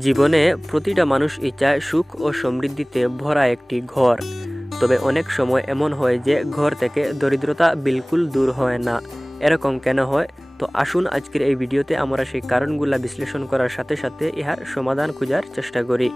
জীবনে প্রতিটা মানুষ ইচ্ছায় সুখ ও সমৃদ্ধিতে ভরা একটি ঘর। তবে অনেক সময় এমন হয় যে ঘর থেকে দরিদ্রতা বিলকুল দূর হয় না। এরকম কেন হয়? তো আসুন আজকের এই ভিডিওতে আমরা সেই কারণগুলা বিশ্লেষণ করার সাথে সাথে ইহার সমাধান খোঁজার চেষ্টা করি।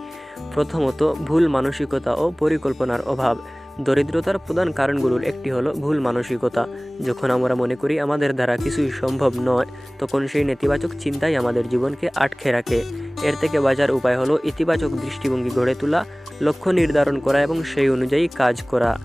প্রথমত, ভুল মানসিকতা ও পরিকল্পনার অভাব। দরিদ্রতার প্রধান কারণগুলোর একটি হলো ভুল মানসিকতা। যখন আমরা মনে করি আমাদের দ্বারা কিছুই সম্ভব নয়, তখন সেই নেতিবাচক চিন্তাই আমাদের জীবনকে আটকে রাখে। এর থেকে বাজার উপায় হলো ইতিবাচক দৃষ্টিভঙ্গি গড়ে তোলা, লক্ষ্য নির্ধারণ করা এবং সেই অনুযায়ী কাজ করা।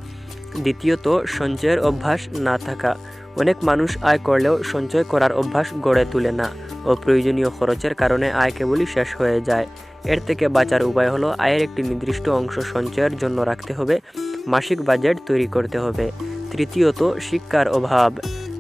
দ্বিতীয়ত, সঞ্চয়ের অভ্যাস না থাকা। অনেক মানুষ আয় করলেও সঞ্চয় করার অভ্যাস গড়ে তোলে না। অপ্রয়োজনীয় খরচের কারণে আয় কেবলই শেষ হয়ে যায়। এর থেকে বাঁচার উপায় হলো আয়ের একটি নির্দিষ্ট অংশ সঞ্চয়ের জন্য রাখতে হবে, মাসিক বাজেট তৈরি করতে হবে। তৃতীয়ত, শিক্ষার অভাব।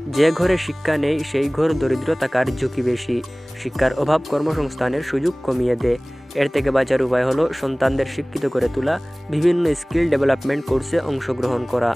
যে ঘরে শিক্ষা নেই, সেই ঘর দরিদ্র থাকার ঝুঁকি বেশি? শিক্ষার অভাব কর্মসংস্থানের সুযোগ কমিয়ে দেয় এর থেকে বাঁচার উপায় হলো সন্তানদের শিক্ষিত করে তোলা, বিভিন্ন স্কিল ডেভেলপমেন্ট কোর্সে অংশগ্রহণ করা।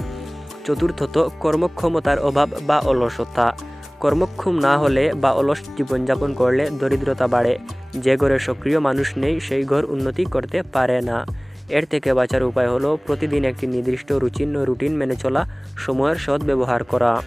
চতুর্থত, কর্মক্ষমতার অভাব বা অলসতা। কর্মক্ষম না হলে বা অলস জীবনযাপন করলে দরিদ্রতা বাড়ে। যে ঘরে সক্রিয় মানুষ নেই, সেই ঘর উন্নতি করতে পারে না। এর থেকে বাঁচার উপায় হলো প্রতিদিন একটি নির্দিষ্ট রুচিন রুটিন মেনে চলা, সময়ের সৎ ব্যবহার করা।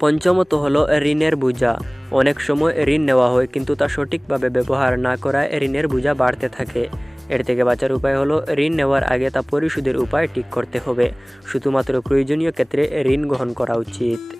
পঞ্চমত হলো ঋণের বোঝা। অনেক সময় ঋণ নেওয়া হয়, কিন্তু তা সঠিকভাবে ব্যবহার না করায় ঋণের বোঝা বাড়তে থাকে। এর থেকে বাঁচার উপায় হলো ঋণ নেওয়ার আগে তা পরিশোধের উপায় ঠিক করতে হবে। শুধুমাত্র প্রয়োজনীয় ক্ষেত্রে ঋণ গ্রহণ করা উচিত।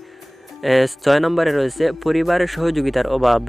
ছয় নম্বরে রয়েছে পরিবারের সহযোগিতার অভাব।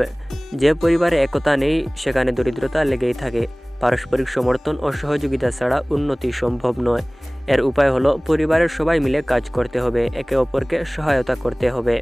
যে পরিবারে একতা নেই, সেখানে দরিদ্রতা লেগেই থাকে। পারস্পরিক সমর্থন ও সহযোগিতা ছাড়া উন্নতি সম্ভব নয়। এর উপায় হলো পরিবারের সবাই মিলে কাজ করতে হবে, একে অপরকে সহায়তা করতে হবে।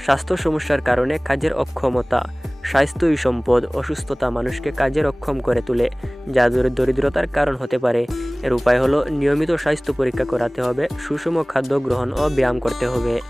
স্বাস্থ্য সমস্যার কারণে কাজের অক্ষমতা, স্বাস্থ্যই সম্পদ, অসুস্থতা মানুষকে কাজের অক্ষম করে তোলে, যা দরি- দরিদ্রতার কারণ হতে পারে। এর উপায় হলো নিয়মিত স্বাস্থ্য পরীক্ষা করাতে হবে, সুষম খাদ্য গ্রহণ ও ব্যায়াম করতে হবে।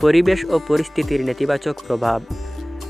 পরিবেশ ও পরিস্থিতির নেতিবাচক প্রভাব।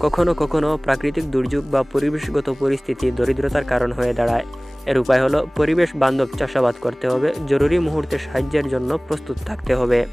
কখনো কখনো প্রাকৃতিক দুর্যোগ বা পরিবেশগত পরিস্থিতি দরিদ্রতার কারণ হয়ে দাঁড়ায়। এর উপায় হলো পরিবেশ বান্ধব চাষাবাদ করতে হবে, জরুরি মুহূর্তে সাহায্যের জন্য প্রস্তুত থাকতে হবে।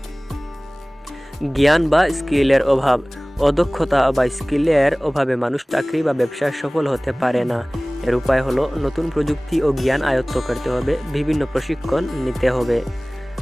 জ্ঞান বা স্কিলের অভাব। অদক্ষতা বা স্কিলের অভাবে মানুষ চাকরি বা ব্যবসায় সফল হতে পারে না। এর উপায় হলো নতুন প্রযুক্তি ও জ্ঞান আয়ত্ত করতে হবে, বিভিন্ন প্রশিক্ষণ নিতে হবে।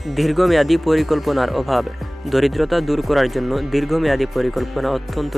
দীর্ঘমেয়াদী পরিকল্পনার অভাব দরিদ্রতা দূর করার জন্য দীর্ঘমেয়াদী পরিকল্পনা অত্যন্ত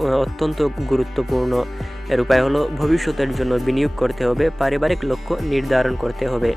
অত্যন্ত গুরুত্বপূর্ণ। এর উপায় হলো ভবিষ্যতের জন্য বিনিয়োগ করতে হবে, পারিবারিক লক্ষ্য নির্ধারণ করতে হবে।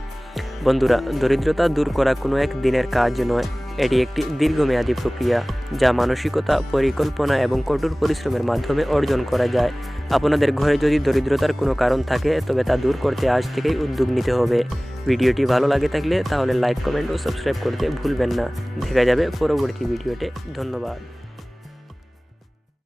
বন্ধুরা, দরিদ্রতা দূর করা কোনো এক দিনের কাজ নয়, এটি একটি দীর্ঘমেয়াদী প্রক্রিয়া যা মানসিকতা, পরিকল্পনা এবং কঠোর পরিশ্রমের মাধ্যমে অর্জন করা যায়। আপনাদের ঘরে যদি দরিদ্রতার কোনো কারণ থাকে, তবে তা দূর করতে আজ থেকেই উদ্যোগ নিতে হবে। ভিডিওটি ভালো লাগে থাকলে তাহলে লাইক, কমেন্ট ও সাবস্ক্রাইব করতে ভুলবেন না। দেখা যাবে পরবর্তী ভিডিওতে। ধন্যবাদ।